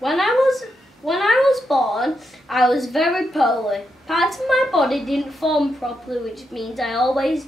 When I was when I was born, I was very poorly. Parts of my body didn't form properly, which means I always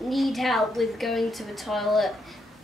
need help with going to the toilet.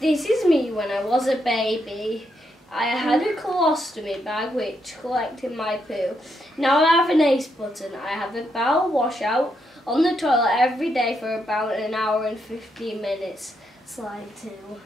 This is me when I was a baby. I had a colostomy bag which collected my poo. Now I have an ACE button. I have a bowel washout on the toilet every day for about an hour and 15 minutes. Slide two.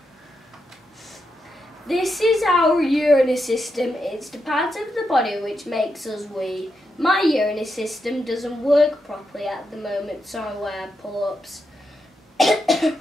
This is our urinary system. It's the part of the body which makes us wee. My urinary system doesn't work properly at the moment, so I wear pull-ups.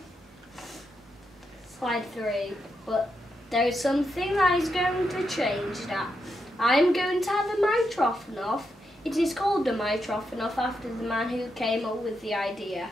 Slide three. But there is something that is going to change that. I'm going to have a Mitrofanoff. It is called a Mitrofanoff after the man who came up with the idea.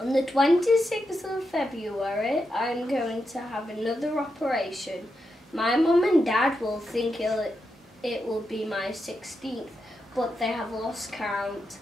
On the 26th of February, I'm going to have another operation. My mum and dad will think it will be my 16th, but they have lost count.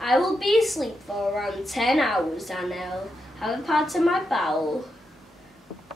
I will be asleep for around 10 hours and I'll have a part of my bowel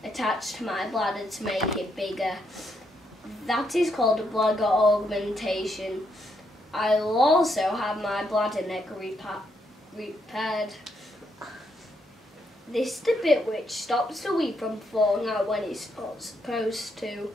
attached to my bladder to make it bigger. That is called a bladder augmentation. I'll also have my bladder neck repa repaired. This is the bit which stops the wee from falling out when it's not supposed to.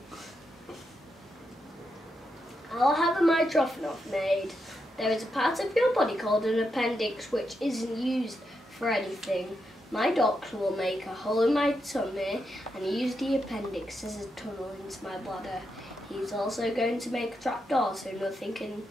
I'll have a Mitrofanoff made. There is a part of your body called an appendix which isn't used for anything. My doctor will make a hole in my tummy and use the appendix as a tunnel into my bladder. He's also going to make a trapdoor so nothing can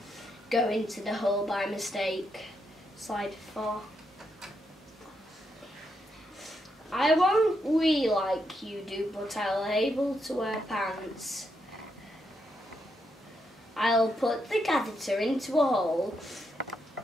go into the hole by mistake. Slide four. I won't wee like you do, but I'll able to wear pants. I'll put the catheter into a hole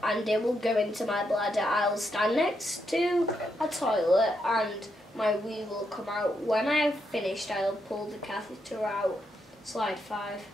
and it will go into my bladder. I'll stand next to a toilet and my wee will come out. When I have finished, I'll pull the catheter out. Slide 5.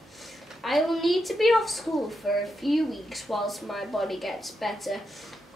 I will need to be off school for a few weeks whilst my body gets better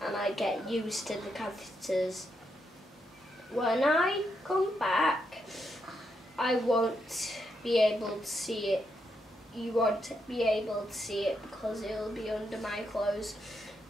and I get used to the catheters. When I come back, I won't be able to see it. You won't be able to see it because it will be under my clothes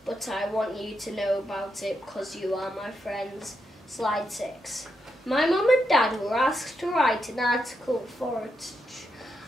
but I want you to know about it because you are my friends. Slide 6. My mum and dad were asked to write an article for a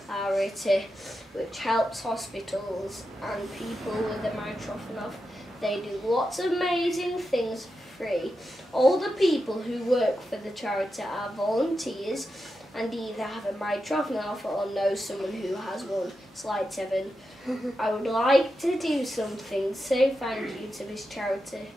charity which helps hospitals and people with a Mitrofanoff. They do lots of amazing things for free. All the people who work for the charity are volunteers and either have a Mitrofanoff or know someone who has one. Slide 7. I would like to do something, so thank you to this charity,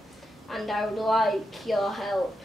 and I would like your help.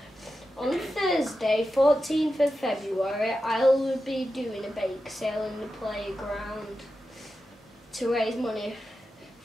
On Thursday, 14th of February, I will be doing a bake sale in the playground to raise money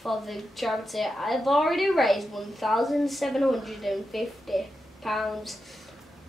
for the charity. I've already raised £1,750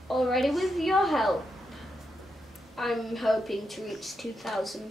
already with your help. I'm hoping to reach £2,000.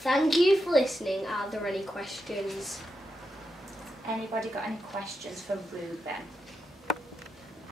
Thank you for listening. Are there any questions? Anybody got any questions for Reuben?